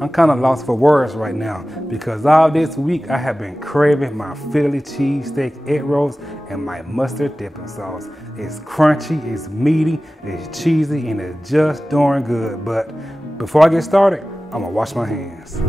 I'm kind of lost for words right now because all this week I have been craving my Philly cheesesteak egg rolls and my mustard dipping sauce. It's crunchy, it's meaty, it's cheesy, and it's just darn good. But before I get started, I'm gonna wash my hands.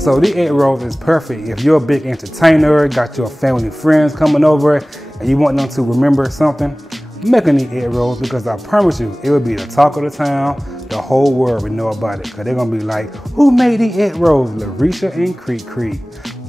So the egg rolls is perfect if you're a big entertainer, got your family and friends coming over, and you want them to remember something, them eat egg rolls because I promise you, it will be the talk of the town. The whole world will know about it because they're gonna be like, who made the egg rolls? Larisha and Creek Creek.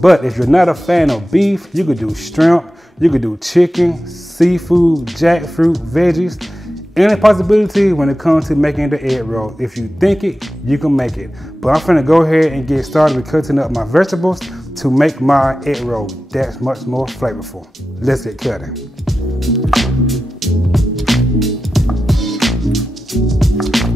But if you're not a fan of beef, you could do shrimp, you could do chicken, seafood, jackfruit, veggies. Any possibility when it comes to making the egg roll. If you think it, you can make it. But I'm gonna go ahead and get started with cutting up my vegetables to make my egg roll that much more flavorful. Let's get cutting.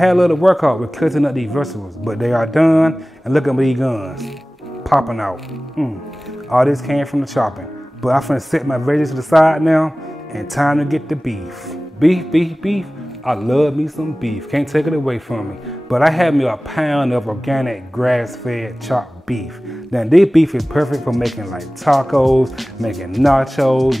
Had a little workout with cutting up these vegetables, but they are done. And look at these guns popping out. Mm. All this came from the chopping. But I'm gonna set my veggies to the side now and time to get the beef. Beef, beef, beef. I love me some beef. Can't take it away from me. But I have me a pound of organic grass-fed chopped beef. Now this beef is perfect for making like tacos, making nachos,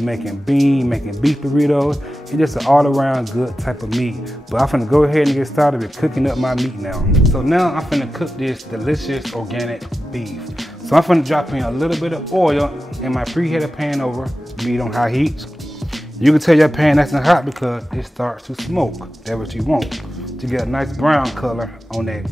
making bean, making beef burritos. It's just an all-around good type of meat. But I'm gonna go ahead and get started with cooking up my meat now. So now I'm gonna cook this delicious organic beef. So I'm gonna drop in a little bit of oil in my preheated pan over meat on high heat. You can tell your pan nice and hot because it starts to smoke. That's what you want. To get a nice brown color on that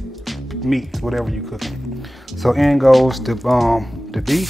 meat, whatever you're cooking. So in goes the um the beef.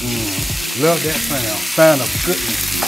Mm, love that sound. Sound of goodness.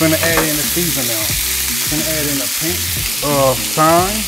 Gonna add in the season now. Gonna add in a pinch of thyme.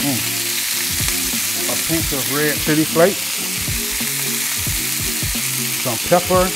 Mm. A pinch of red chili flakes. Some pepper.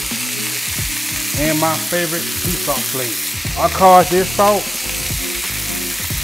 And my favorite sea salt flake. I call this salt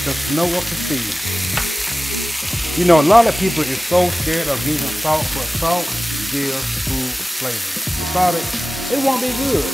the snow of the sea. You know, a lot of people is so scared of using salt, but salt gives food flavor. Without it, it won't be good.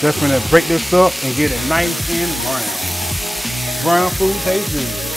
Just gonna break this up and get it nice and brown. Brown food tastes good.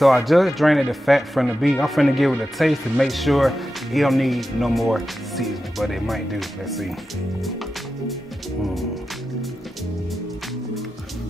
So I just drained the fat from the beef. I'm finna give it a taste to make sure it don't need no more seasoning, but it might do. Let's see. Mm.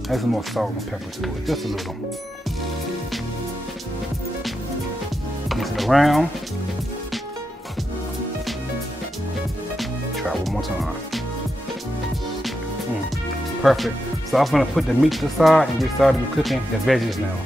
Add some more salt and pepper to it, just a little. Mix it around. Try one more time. Mm. Perfect. So I'm gonna put the meat to the side and get started cooking the veggies now.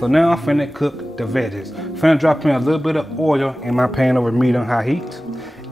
So now I'm finna cook the veggies. Finna drop in a little bit of oil in my pan over medium high heat.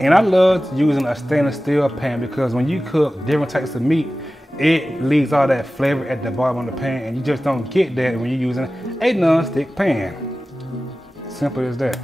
And I love using a stainless steel pan because when you cook different types of meat, it leaves all that flavor at the bottom of the pan and you just don't get that when you're using a non-stick pan. Simple as that.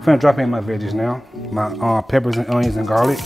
Finna drop in my veggies now. My uh, peppers and onions and garlic.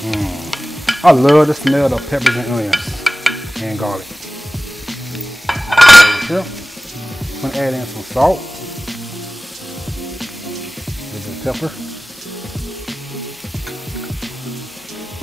Mm. I love the smell of peppers and onions and garlic. Here. I'm gonna add in some salt, a little pepper,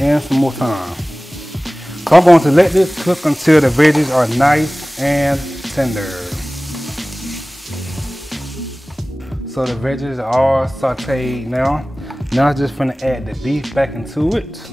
and some more thyme. So I'm going to let this cook until the veggies are nice and tender. So the veggies are sauteed now. Now I'm just gonna add the beef back into it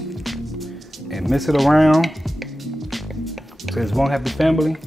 and mix it around so it won't have the family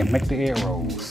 and make the egg rolls.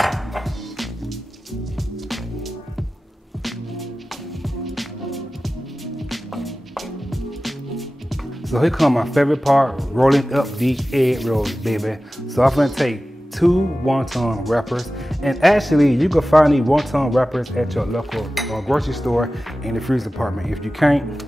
So here come my favorite part, rolling up the egg rolls, baby. So I'm gonna take two wonton wrappers. And actually, you can find these wonton wrappers at your local uh, grocery store in the freezer department. If you can't,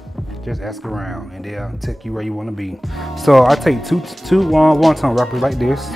just ask around and they'll take you where you want to be. So I take two two um, wonton wrappers like this.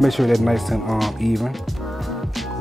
Make sure they're nice and um, even.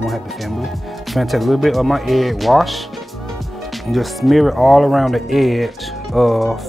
One happy family. I'm gonna take a little bit of my egg wash and just smear it all around the edge of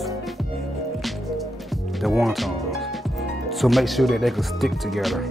the wontons. So make sure that they can stick together.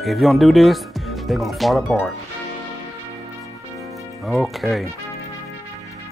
If you don't do this, they're gonna fall apart. Okay.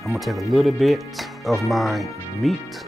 I'm gonna take a little bit of my meat.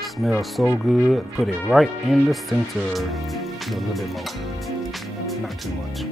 Smells so good. Put it right in the center. A little bit more. Not too much.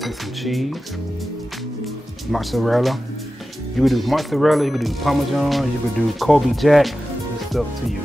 Take some cheese. Mozzarella. You could do mozzarella, you could do Parmesan, you could do Colby Jack. It's up to you.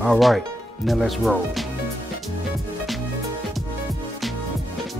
All right, now let's roll.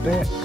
That.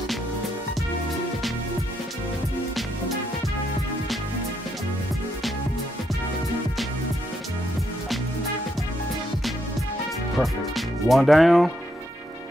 Perfect. One down,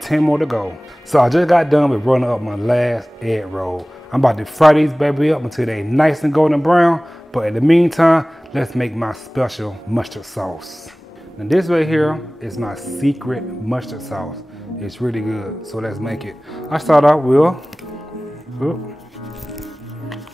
10 more to go. So I just got done with running up my last egg roll. I'm about to fry these baby up until they nice and golden brown. But in the meantime, let's make my special mustard sauce. Now this right here is my secret mustard sauce. It's really good, so let's make it. I start out with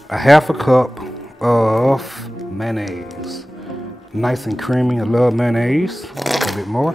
a half a cup of mayonnaise. Nice and creamy, I love mayonnaise. A bit more.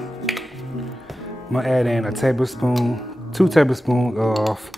I'm gonna add in a tablespoon, two tablespoons of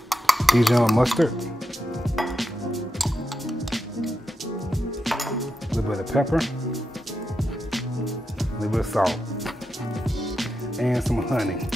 Dijon mustard. A little bit of pepper a little bit of salt, and some honey.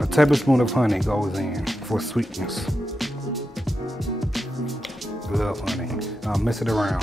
A tablespoon of honey goes in for sweetness. Love honey. I'll mix it around.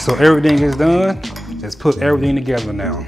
So everything is done. Let's put everything together now.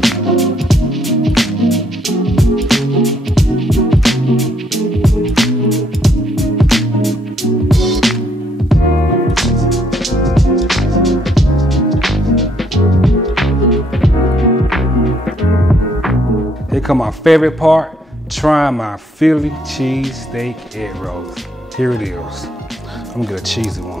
Come my favorite part, trying my Philly cheesesteak egg rolls. Here it is. I'm gonna get a cheesy one.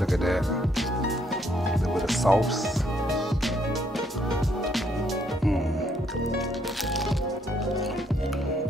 Look at that. A little bit of sauce. Mmm.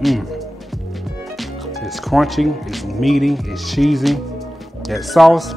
Mmm. It's crunchy, it's meaty, it's cheesy. That sauce,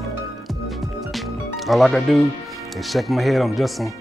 all I gotta do is shake my head on this one.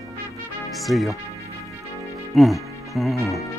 See ya. Mmm. Mmm.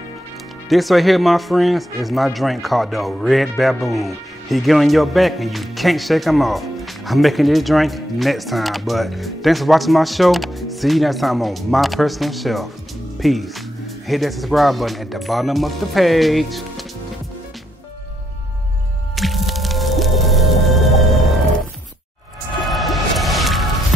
This right here, my friends, is my drink called the Red Baboon. He get on your back and you can't shake him off. I'm making this drink next time, but thanks for watching my show. See you next time on My Personal Shelf. Peace. Hit that subscribe button at the bottom of the page.